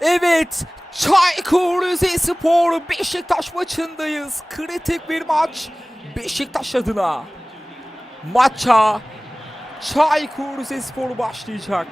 Evet. Çaykur Rizespor Beşiktaş maçındayız. Kritik bir maç. Beşiktaş adına. Maça Çaykur Rizespor başlayacak.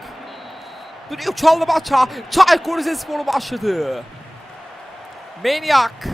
Düdük çaldı maça. Çaykur Rizespor başladı. Manyak.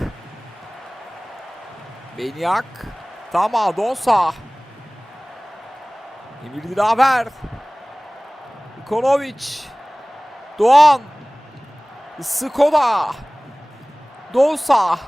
Manyak. Tamam Donsa. Emir Dilaver. Nikolovic. Doğan. Skoda. Donsa.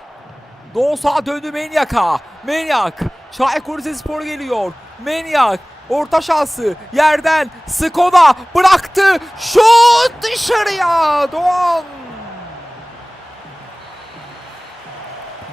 Donsa döndü Manyak'a. Manyak. Çaykur Rizespor geliyor. Manyak. Orta şansı. Yerden. Skoda. Bıraktı. Şut dışarıya. Doğan.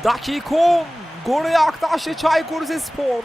Dakikon. Gole yaklaştı Çaykur Rizespor.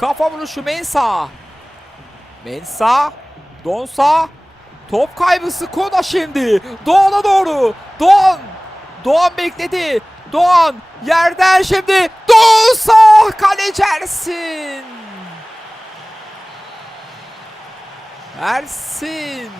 Kafa vuruşu Mensa. Mensa. Donsa. Top kaybı Skoda şimdi. Doğan'a doğru. Doğan. Doğan bekledi. Doğan yerden şimdi. Donsa. Kaleci Ersin. Ersin.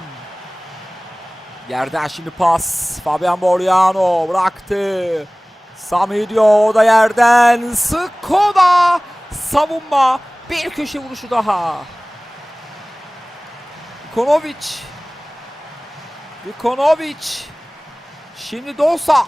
Yerden şimdi pas. Fabian Boriano bıraktı. Samidio o da yerden. Skoda. Savunma. Bir köşe vuruşu daha. Konovic. Vikonovic. Şimdi Donsa.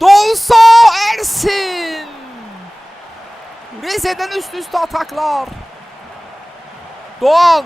Donsa Ersin. Rize'den üst üste ataklar. Doğan.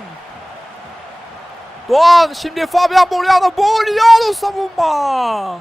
Doğan şimdi Fabian Boriano. Boriano savunma.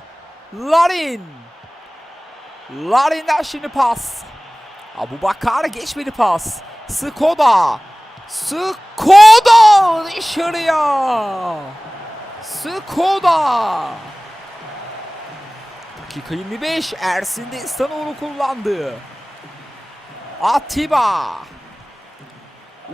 Larin. Larin'den şimdi pas. Abu Bakar geçmedi pas. Skoda. Skoda dışarıya. Skoda. Dakika 25 Ersin de İstanoğlu kullandı. Atiba.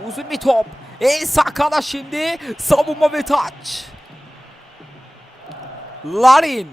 Uzun bir top. En sakala şimdi savunma ve taç. Larin.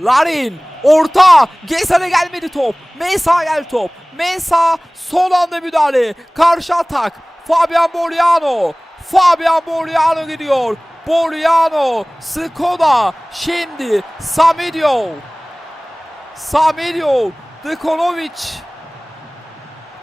Larin orta Gezal'e gelmedi top. Mensa gel top. Mensa son anda müdahale. Karşı atak. Fabian Boriano. Fabian Boriano gidiyor. Boriano. Skoda. Şimdi Samidio. Samidio. Dikonovic.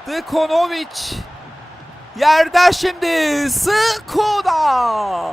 Dikonovic. Yerden şimdi Skoda.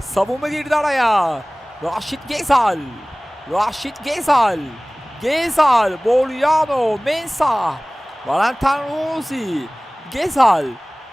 Savunma girdi araya. Raşit Gezal. Raşit Gezal. Gezal. Boliano. Mensa. Valentin Rosi. Gezal.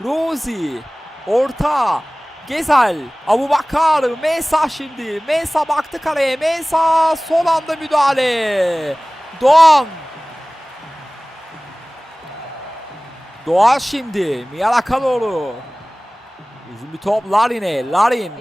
Rosi. Orta. Gezal. Abu Bakar. Mensa şimdi. Mensa baktı kaleye. Mensa son anda müdahale. Doğan. Doğan şimdi. Miyalaka doğru. Uzun bir top Larin'e. Larin.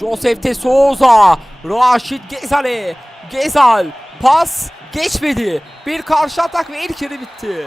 Josef de Souza. Raşit Gezal'e. Gezal. Pas geçmedi. Bir karşı atak ve ilk yarı bitti.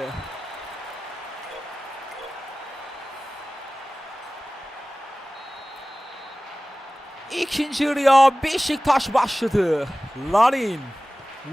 İkinci yarıya Beşiktaş başladı. Larin.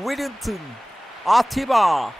Wellington. Atiba.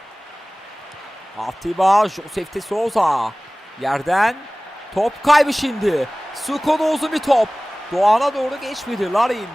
Atiba. Josef de Souza. Yerden. Top kaybı şimdi. Skoda uzun bir top. Doğan'a doğru geçmedi Larin.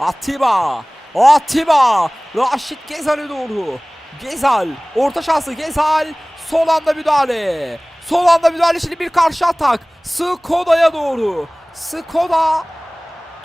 Atiba. Atiba. Raşit Gezal'e doğru. Gezal. Orta şansı Gezal. Sol anda müdahale. Sol anda müdahale şimdi bir karşı atak. Skoda'ya doğru. Skoda.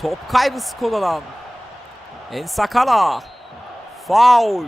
Top kaybı Skoda'dan. Ensakala. Foul.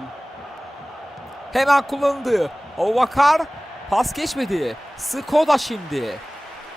Hemen kullanıldı. Abubakar. Pas geçmedi. Skoda şimdi.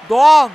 Doğan.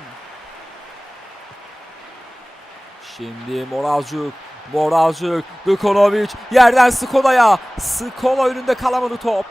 Şimdi Morazcuk. Morazcuk. Dukonovic. Yerden Skoda'ya. Skoda önünde kalamadı top.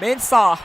Mensa.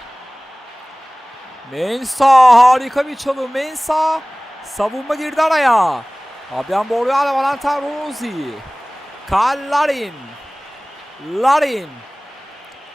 Mensa harika bir çalım. Mensa savunma girdi araya. Fabian Boriano Valentin Rosi. Karl Larin.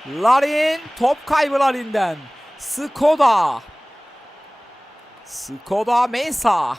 Larin. Top kaybı Larin'den. Skoda. Skoda Mensa.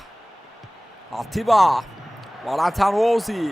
Atiba. Valentin Rosi.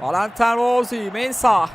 Valentin Rosi. Mensa.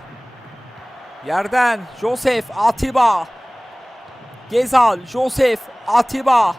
Yerden Josef Atiba. Gezal, Josef, Atiba.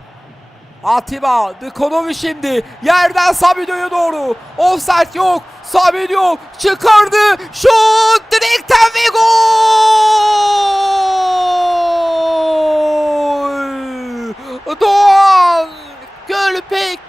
Atiba, Dikonovic şimdi yerden Sabido'ya doğru. Offside yok. Sabido çıkardı. Şut direkten ve gol. Doğan Gölpek.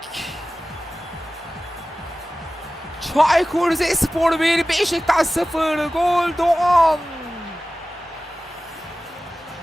Çaykur Rizespor 1, Beşiktaş 0. Gol Doğan.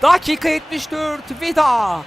Dakika 74. Vida.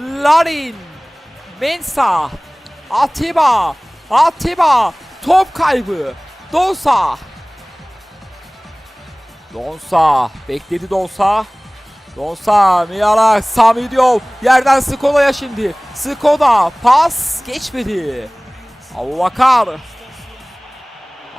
Larin. Mensa. Atiba. Atiba. Top kaybı. Donsa. Donsa. Bekledi Donsa. Donsa. Miyala. Sami Diop. Yerden Skoda'ya şimdi. Skoda. Pas. Geçmedi. Abu Bakar.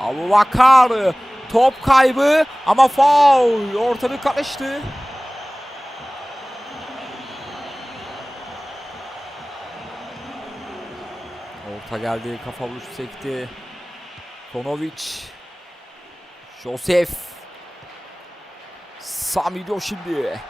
Abu Bakar. Top kaybı ama faul. Ortalık karıştı. Orta geldi. Kafa vuruş sekti. Konovic. Josef. Samidio şimdi.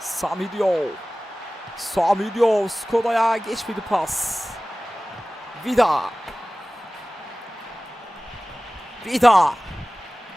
Samidio. Samidio. Skoda'ya geçmedi pas. Vida. Vida.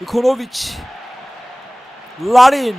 Konovic. Larin.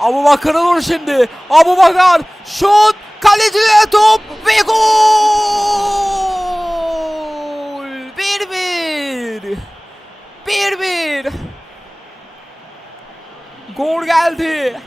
Abu Bakar'a vur şimdi. Abu Bakar. Şut. Kaleciye top. Ve gol. 1-1. 1-1. Gol geldi.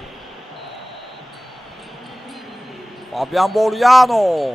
Fabian Boliano.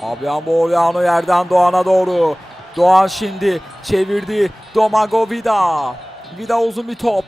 Fabian Boliano yerden Doğan'a doğru. Doğan şimdi çevirdi. Domago Vida. Vida uzun bir top.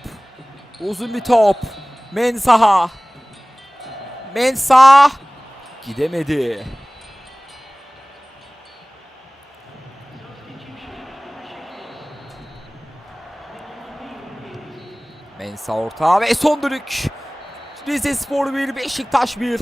Uzun bir top. Mensah'a. Mensah. Gidemedi. Mensah orta ve son dönük. Rize Spor 1, Beşiktaş 1.